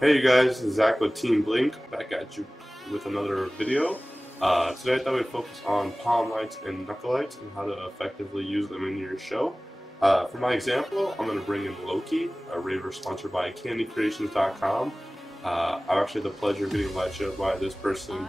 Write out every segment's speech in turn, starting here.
Hey you guys, Zach with Team Blink, back at you with another video. Uh, today I thought we'd focus on palm lights and knuckle lights and how to effectively use them in your show. Uh, for my example, I'm going to bring in Lokey, a raver sponsored by CandyCreations.com. Uh, I actually had the pleasure of getting light show by this person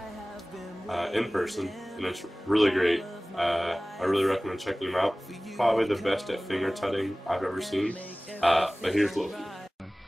uh, in person, and it's really great. Uh, I really recommend checking him out. Probably the best at finger tutting I've ever seen. Uh, but here's Lokey.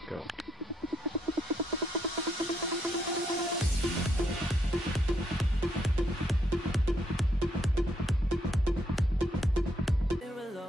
Go.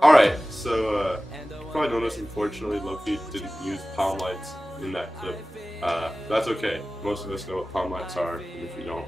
Alright, so uh, you probably noticed unfortunately Lokey didn't use palm lights in that clip. Uh, that's okay. Most of us know what palm lights are, and if you don't,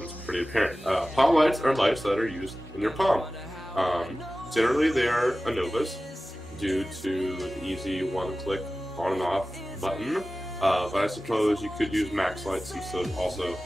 it's pretty apparent. Uh, palm lights are lights that are used in your palm. Um, generally, they are Inovas due to the easy one-click on and off button. Uh, but I suppose you could use max lights and so also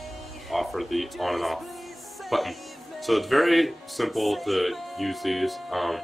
offer the on and off button. So it's very simple to use these. Um,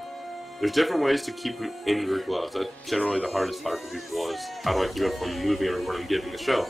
there's different ways to keep them in your gloves. That's generally the hardest part for people is how do I keep it from moving everywhere I'm giving the show.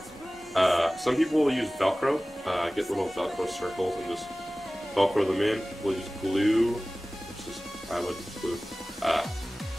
Uh, some people will use Velcro, uh, get little Velcro circles and just Velcro them in. We'll use glue, which is I would glue. Uh,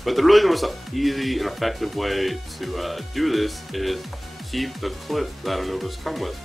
but the really the most easy and effective way to uh, do this is keep the clip that Inovas come with.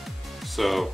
So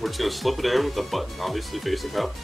we're just going to slip it in with the button obviously facing up.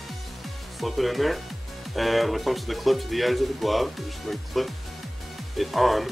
Slip it in there. And when it comes to the clip to the edge of the glove, we're just going to clip it on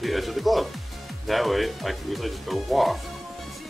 the edge of the glove. That way I can easily just go off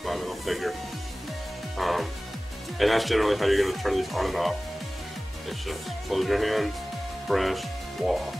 my middle finger. Um, and that's generally how you're going to turn these on and off. It's just close your hands, press, off.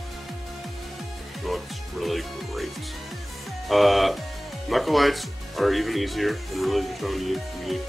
Looks really great. Uh, knuckle lights are even easier and really there's no need for me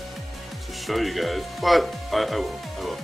to show you guys, but I, I will, I will.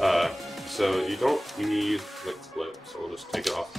Uh, so you don't need the clip, so we'll just take it off.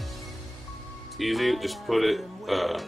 It's easy, just put it, uh,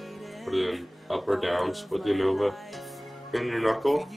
put it in up or down, just put the Inova in your knuckle,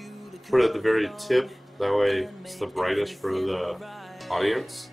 put it at the very tip, that way it's the brightest for the audience,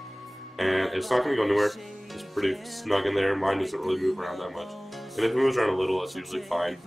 and it's not going to go anywhere, it's pretty snug in there, mine doesn't really move around that much, and if it moves around a little, it's usually fine,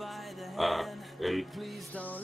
uh, and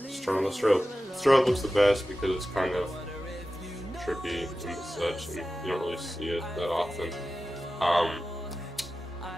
just turn on the strobe. Strobe looks the best because it's kind of trippy and such, and you don't really see it that often. Um,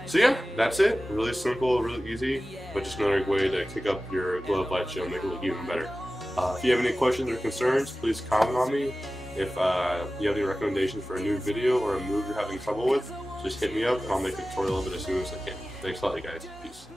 so yeah, that's it. Really simple, really easy, but just another way to kick up your glove light show and make it look even better. Uh, if you have any questions or concerns, please comment on me. If uh, you have any recommendations for a new video or a move you're having trouble with, just hit me up and I'll make a tutorial of it as soon as I can. Thanks a lot, you guys. Peace.